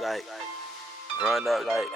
Like growing up, like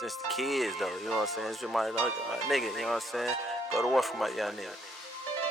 since the kids though. You know what I'm saying? It's been my, my nigga. You know what I'm saying? Go to war for my young nigga.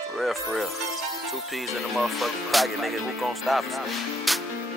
For real, for real. Two peas in the motherfucking pocket, nigga. Who gon' stop us?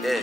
Yeah.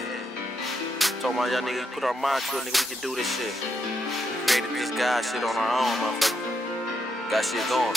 Told my young nigga, put our mind to it, nigga. We can do this shit. We created this God shit on our own, motherfucker. Got shit going.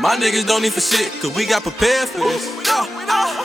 My niggas don't need for shit, cause we got prepared for this.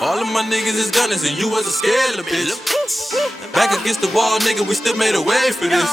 All of my niggas is gunners, and you wasn't scared of bitch. Back against the wall, nigga, we still made a way for this.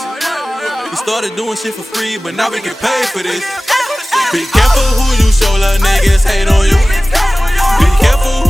We started doing shit for free, but now we get paid for this. Be careful who you show love, niggas hate on you. Be careful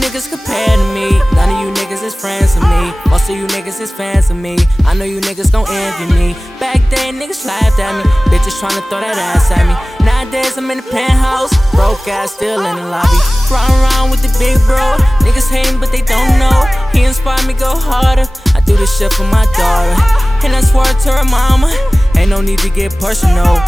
niggas compare to me. None of you niggas is friends with me. Most of you niggas is fans of me. I know you niggas gon' envy me. Back then, niggas laughed at me. Bitches tryna throw that ass at me. Nowadays, I'm in the penthouse. Broke ass still in the lobby. Run around with the big bro. Niggas hating, but they don't know. He inspired me go harder. I do this shit for my daughter. And I swear to her mama. Ain't no need to get personal.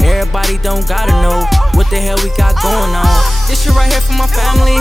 Everybody don't gotta know what the hell we got going on. This shit right here for my family.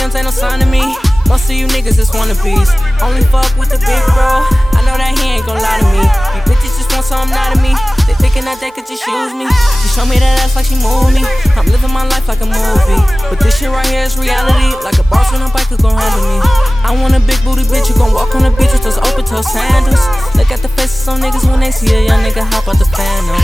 M's, ain't no sign of me. Most of you niggas is wannabes. Only fuck with the big bro. I know that he ain't gon' lie to me. You bitches just want something out of me. They thinking that they could just use me. She show me that ass like she moved me. I'm living my life like a movie. But this shit right here is reality. Like a boss on a bike who gon' handle me. I want a big booty bitch who gon' walk on the beach with those open toe sandals. Look at the faces on niggas when they see a young nigga hop out the phantom.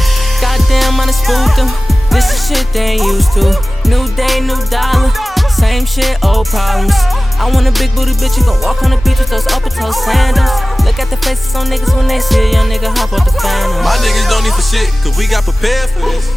Goddamn, I done spooked them. This is shit they ain't used to. New day, new dollar. Same shit, old problems. I want a big booty bitch who gon' walk on the beach with those open toe sandals. Look at the faces on niggas when they see a young nigga hop out the phantom. My niggas don't need for shit, cause we got prepared for this.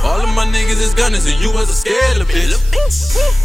All of my niggas is gunners, and you was a scared of bitch.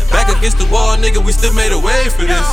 Back against the wall, nigga, we still made a way for this.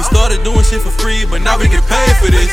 We started doing shit for free, but now we get paid for this.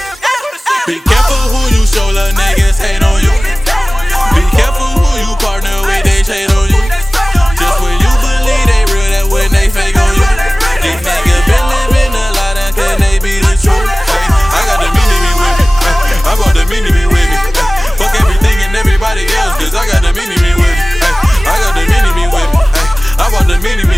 Be careful who you show love, niggas hate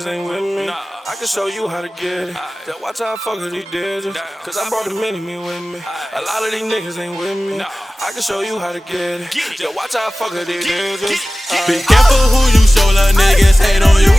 lot niggas ain't with me. I can show you how to get it. Just watch how I fuck with these digits. Cause I brought the mini me with me. A lot of these niggas ain't with me. I can show you how to get it. Just watch how I fuck with these digits. Be careful who you show love, niggas hate on you.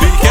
Be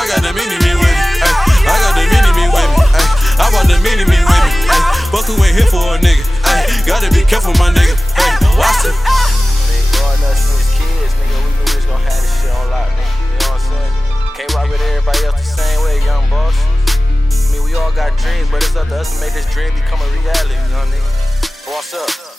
I got the mini me with me. Ay, I got the mini me with me. Ay, I brought the mini me with me. Ay, who ain't here for a nigga. Ay, gotta be careful, my nigga. Ay, watch it. Nigga, growing up since kids, nigga, we knew we was gonna have this shit on lock, nigga. You know what I'm saying? Can't rock with everybody else the same way, young boss. I mean, we all got dreams, but it's up to us to make this dream become a reality, you know, nigga. Boss up.